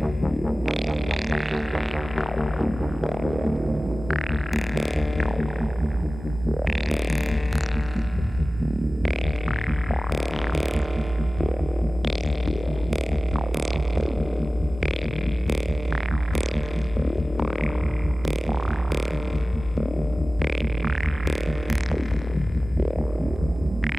Bye.